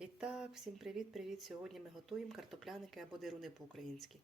І так, всім привіт-привіт! Сьогодні ми готуємо картопляники або дируни по-українськи.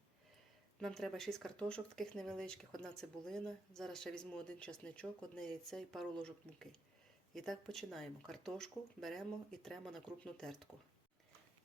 Нам треба 6 картошок таких невеличких, одна цибулина. Зараз ще візьму один часничок, одне яйце і пару ложок муки. І так починаємо. Картошку беремо і тремо на крупну тертку.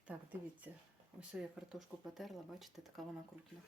Так, дивіться, ось я картошку потерла, бачите, така вона крупна.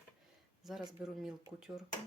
Зараз беру мілку тюрку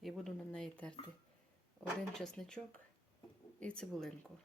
і буду на неї терти. Один часничок і цибулинку.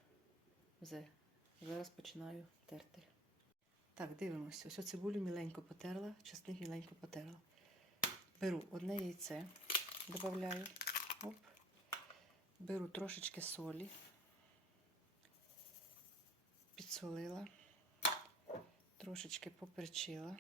Все. Зараз починаю терти. Так, дивимося. Ось цибулю міленько потерла, часник міленько потерла. Беру одне яйце, додаю. Оп. Беру трошечки солі, підсолила, трошечки поперчила.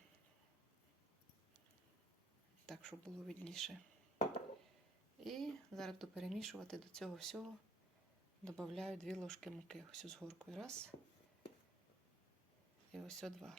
Так, щоб було видніше. І зараз буду перемішувати до цього всього. Добавляю 2 ложки муки. Ось з. Раз. І ось два.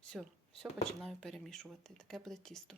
Все, все починаю перемішувати. Таке буде тісто.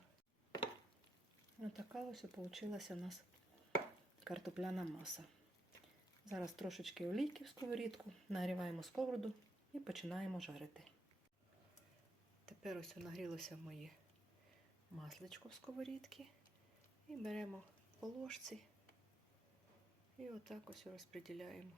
Ось така ось вийшла у нас картопляна маса. Зараз трошечки олійки в сковорідку, нагріваємо сковороду і починаємо жарити. Тепер ось нагрілося моє масличко в сковорідці. І беремо по ложці. І отак ось розподіляємо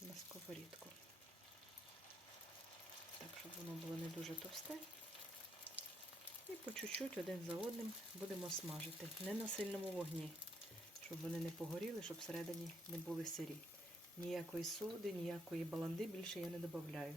на сковорідку. Так, щоб воно було не дуже товсте. І по чуть-чуть один за одним будемо смажити. Не на сильному вогні, щоб вони не погоріли, щоб всередині не були сирі. Ніякої соди, ніякої баланди більше я не додаю.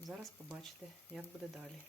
Зараз побачите, як буде далі.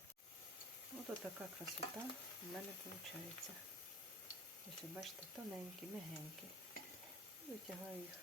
Ось така красота в мене виходить. Ось, бачите, тоненькі, мягенькі. Витягаю їх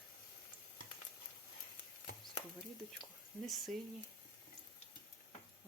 в сковорідочку. Не сині.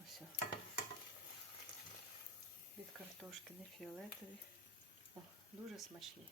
Ось. Від картошки, не фіолетові. О, дуже смачні.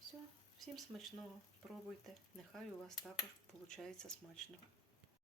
Все, всім смачного. Пробуйте. Нехай у вас також виходить смачно.